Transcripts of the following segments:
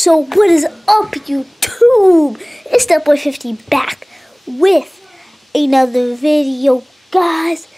So what is up YouTube? It's DeathBoy50 back with another video guys.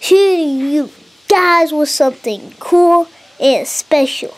Shooting you guys with something cool and special.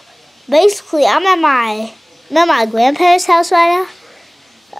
Basically I'm at my I'm at my grandparents' house right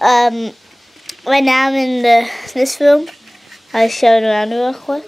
now. Um right now I'm in the this room. I'll show it around real quick.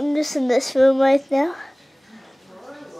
I'm just in this room right now.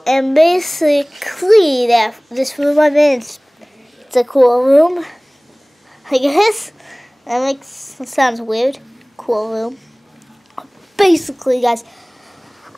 And basically, that this room I'm in, it's, a cool room. I guess. That makes sounds weird. Cool room. Basically, guys,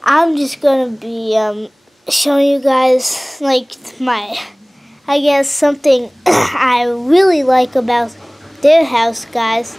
I'm just gonna be um, showing you guys like my, I guess something I really like about their house, guys.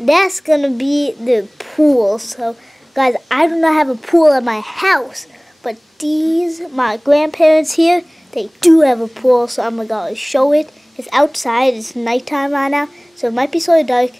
That's gonna be the pool. So. Guys, I do not have a pool at my house, but these, my grandparents here, they do have a pool, so I'm going to show it. It's outside, it's nighttime right now, so it might be sort of dark,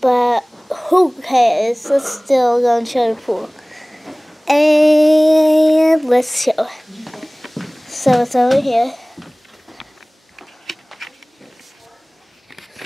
but who cares? Let's still go and show the pool. And let's show. So it's over here.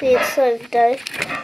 See, it's sort of dark.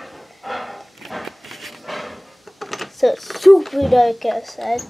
So it's super dark outside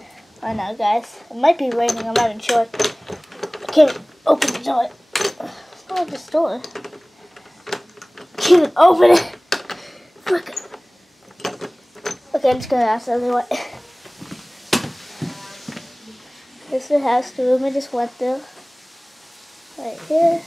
right know, guys. It might be raining. I'm not even sure. I can't open the door. It's not this door. Can't open it. Look. Okay, I'm just gonna ask everyone. This is the house, the room I just went through. Right here.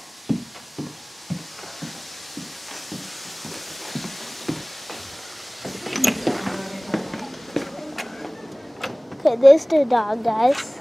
Okay, there's the dog, guys.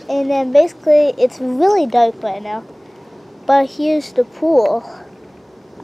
and then basically, it's really dark right now. But here's the pool.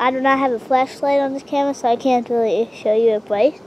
I do not have a flashlight on this camera, so I can't really show you it bright.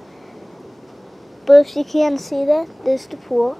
But if you can see that, there's the pool.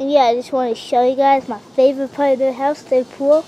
And yeah, I just want to show you guys my favorite part of the house, the pool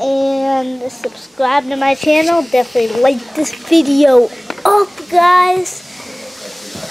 and subscribe to my channel. Definitely like this video up, guys.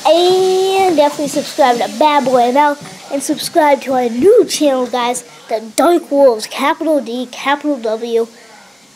And definitely subscribe to Bad Boy ML and subscribe to our new channel, guys, The Dark Wolves, capital D, capital W.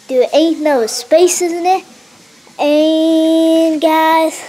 There ain't no spaces in it. And, guys,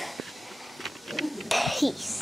peace.